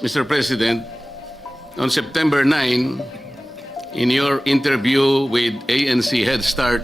Mr. President, on September 9, in your interview with ANC Head Start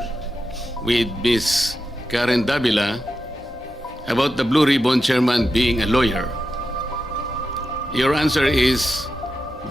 with Ms. Karen Davila about the Blue Ribbon Chairman being a lawyer, your answer is,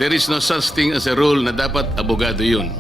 there is no such thing as a rule na dapat abogado yun.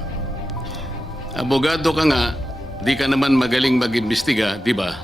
Abogado ka nga, di ka naman magaling mag-imbestiga, di ba?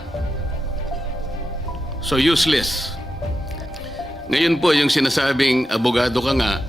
So useless. Ngayon po yung sinasabing abogado ka nga,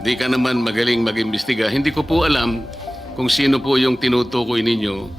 di ka naman magaling mag-imbestiga. Hindi ko po alam kung sino po yung tinutukoy ninyo.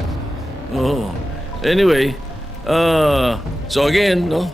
Oo. Anyway, uh, so again, no?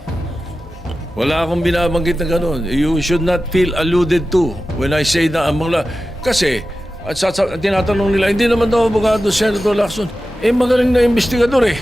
Wala akong binabanggit na ganun. You should not feel alluded to when I say na ang mga... Kasi, at sa, sa, tinatanong nila, hindi naman daw abogado, Senator Lacson. Eh, magaling na investigador eh.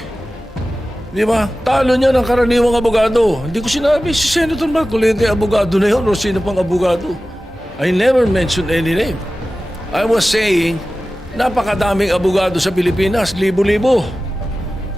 Di ba? Talo niya ng karaniwang abogado. Hindi ko sinabi si Senator Marcolete abogado na yun o sino pang abogado. I never mentioned any name. I was saying, napakadaming abogado sa Pilipinas, libo-libo.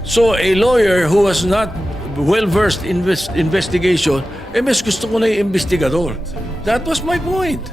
So a lawyer who was not well-versed in invest- investigation, eh mas gusto ko na yung investigador. That was my point.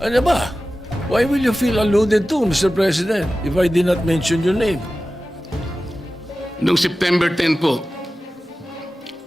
Ano ba? Why will you feel alluded to, Mr. President, if I did not mention your name? Noong September 10 po,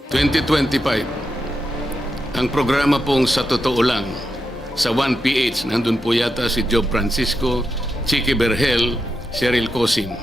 2025, ang programa pong sa totoo lang, sa 1PH, nandun po yata si Job Francisco, Chicky Berhel, Cheryl Cosim.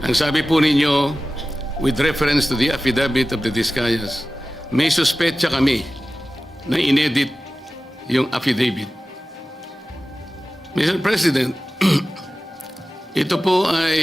Ang sabi po ninyo, with reference to the affidavit of the Discayas, may suspetsa kami na inedit yung affidavit. Mr. President, ito po ay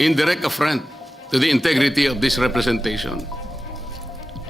indirect affront to the integrity of this representation.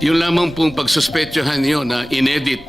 Yung lamang pong pagsuspetsahan niyo na inedit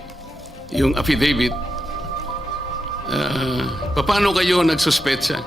yung affidavit, uh, paano kayo nagsuspetsa?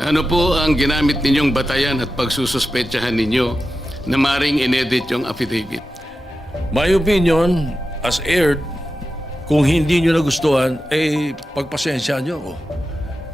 Ano po ang ginamit ninyong batayan at pagsususpetsahan ninyo na maring inedit yung affidavit? My opinion, as aired, kung hindi nyo nagustuhan, eh, pagpasensya nyo ako.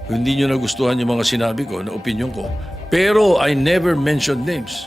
Kung hindi nyo nagustuhan yung mga sinabi ko, na opinion ko. Pero I never mentioned names.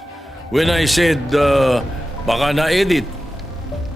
When I said, uh, baka na-edit,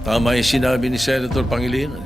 tama yung sinabi ni Senator Pangilinan.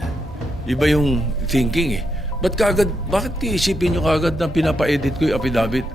Iba yung thinking eh. Ba't kagad, bakit iisipin nyo kagad na pinapa-edit ko yung affidavit?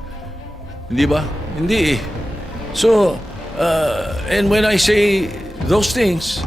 Hindi ba? Hindi eh. So, uh, and when I say those things,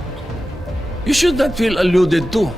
you should not feel alluded to.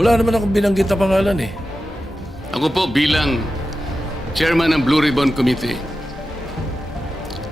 Wala naman akong binanggit na pangalan eh. Ako po bilang chairman ng Blue Ribbon Committee,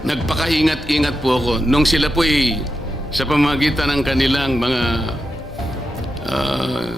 nagpakaingat-ingat po ako nung sila po ay sa pamamagitan ng kanilang mga ah,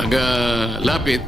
taga-lapit,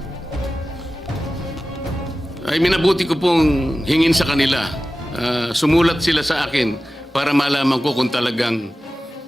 ay minabuti ko pong hingin sa kanila. Ah, sumulat sila sa akin para malaman ko kung talagang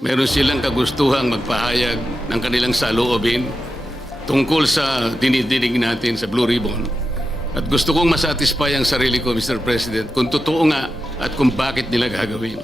meron silang kagustuhang magpahayag ng kanilang saloobin tungkol sa dinidinig natin sa Blue Ribbon. At gusto kong masatisfy ang sarili ko, Mr. President, kung totoo nga at kung bakit nila gagawin.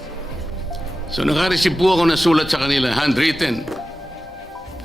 So nakareceive po ako ng sulat sa kanila, handwritten.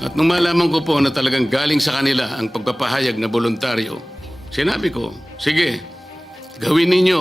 At nung malaman ko po na talagang galing sa kanila ang pagpapahayag na voluntaryo, sinabi ko, sige, gawin ninyo.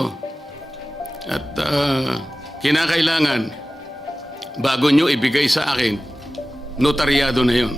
At ah, kinakailangan, bago nyo ibigay sa akin, notaryado na yon.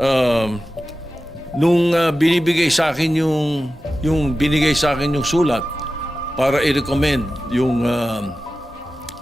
Um, nung uh, binibigay sa akin yung yung binigay sa akin yung sulat para i-recommend yung um,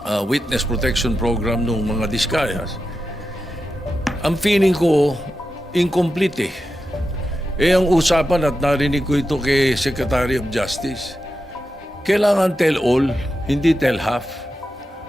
uh, witness protection program ng mga diskayas, ang feeling ko incomplete eh. Eh ang usapan at narinig ko ito kay Secretary of Justice, kailangan tell all, hindi tell half.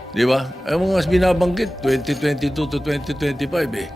Di ba? Ang mga binabanggit, 2022 to 2025 eh.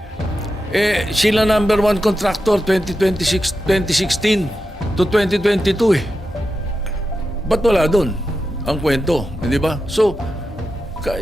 Eh, sila number one contractor 2026, 2016 to 2022 eh. Ba't wala doon ang kwento? Di ba? So,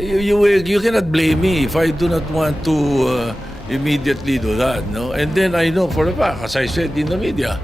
you, you, you cannot blame me if I do not want to uh, immediately do that. No? And then I know for a fact, as I said in the media,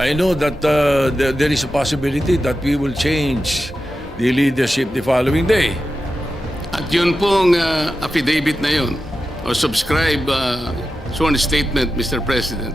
I know that uh, there, is a possibility that we will change the leadership the following day. At yun pong ah, affidavit na yun, o subscribe ah, sworn statement, Mr. President,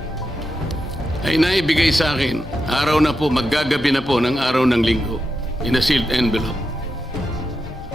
ay naibigay sa akin, araw na po, maggagabi na po ng araw ng linggo, in a sealed envelope.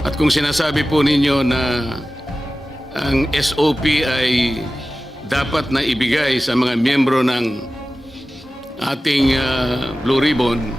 At kung sinasabi po ninyo na ang SOP ay dapat na ibigay sa mga miyembro ng ating ah, Blue Ribbon,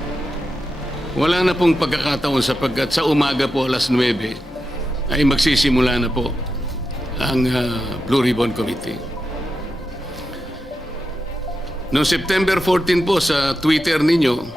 wala na pong pagkakataon sapagkat sa umaga po alas 9 ay magsisimula na po ang ah, Blue Ribbon Committee. Noong September 14 po sa Twitter ninyo,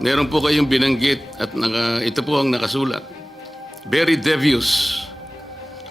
meron po kayong binanggit at naka, ito po ang nakasulat. Very devious.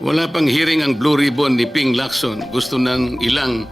Wala pang hearing ang Blue Ribbon ni Ping Lacson. Gusto ng ilang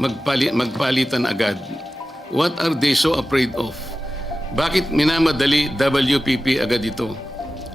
magpali, magpalitan agad. What are they so afraid of? Bakit minamadali WPP agad ito?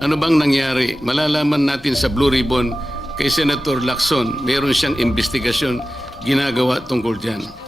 Ano bang nangyari? Malalaman natin sa Blue Ribbon kay Senator Lacson. Meron siyang investigasyon ginagawa tungkol dyan.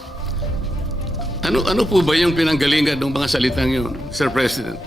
Ano ano po ba yung pinanggalingan ng mga salitang yun, Sir President?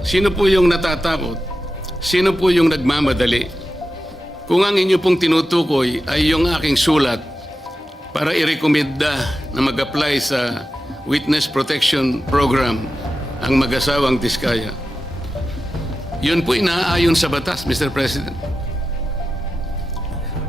Sino po yung natatakot? Sino po yung nagmamadali? Kung ang inyo pong tinutukoy ay yung aking sulat para irekomenda na mag-apply sa Witness Protection Program ang mag-asawang Diskaya. Yun po inaayon sa batas, Mr. President.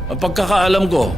Ang pagkakaalam ko,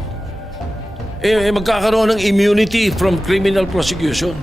eh, eh, magkakaroon ng immunity from criminal prosecution.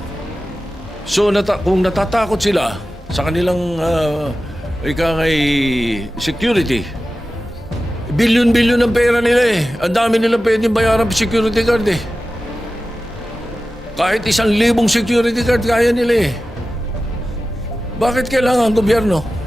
So nata- kung natatakot sila sa kanilang uh, ika ngay security, bilyon-bilyon ng pera nila eh. Ang dami nilang pwedeng bayaran sa security guard eh. Kahit isang libong security guard kaya nila eh. Bakit kailangan ang gobyerno?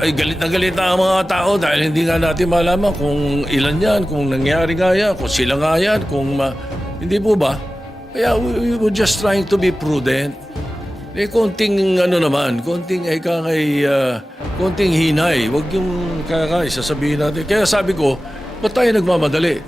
Ay galit na galit na ang mga tao dahil hindi nga natin malaman kung ilan yan, kung nangyari nga yan, kung sila nga yan, kung ma... Hindi po ba? Kaya we, we were just trying to be prudent. Eh, konting ano naman, konting ay kakay, ah, konting hinay. Huwag yung kakay, sasabihin natin. Kaya sabi ko, ba't tayo nagmamadali?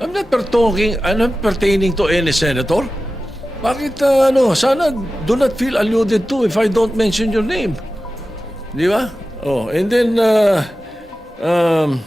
I'm not talking, I'm not pertaining to any senator. Bakit, ah, ano, sana do not feel alluded to if I don't mention your name. Di ba? Oh, and then, uh, um,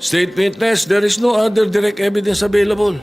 state witness, there is no other direct evidence available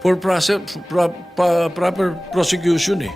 for process, pro, pa- proper prosecution eh.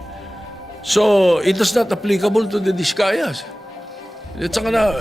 So, it is not applicable to the Discayas. At saka na,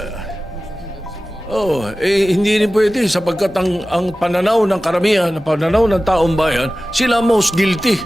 oh, eh, hindi rin pwede sapagkat ang, ang pananaw ng karamihan, ang pananaw ng taong bayan, sila most guilty.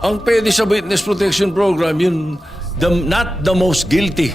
Ang pwede sa witness protection program, yun, the, not the most guilty.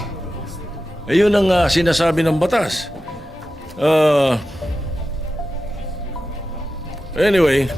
Ayun ang ah, sinasabi ng batas. Uh, anyway,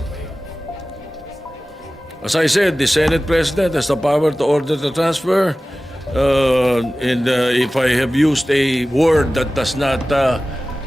as I said, the Senate President has the power to order the transfer. Uh, and uh, if I have used a word that does not uh,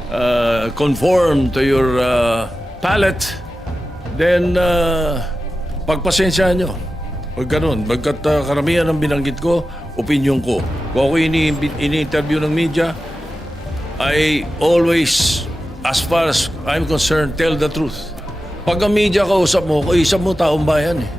uh, conform to your uh, palate, then uh, pagpasensyahan nyo. Huwag ganun. Bagkat uh, karamihan ng binanggit ko, opinion ko. Kung ako ini- ini-interview ng media, I always, as far as I'm concerned, tell the truth. Pag ang media kausap mo, kausap mo taong bayan eh.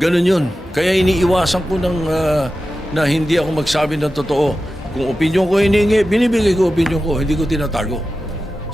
Ganun yun. Kaya iniiwasan ko ng, ah, na hindi ako magsabi ng totoo. Kung opinion ko hiningi, binibigay ko opinion ko, hindi ko tinatago.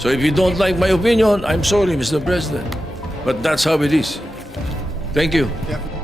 So if you don't like my opinion, I'm sorry, Mr. President. But that's how it is. Thank you. Yeah.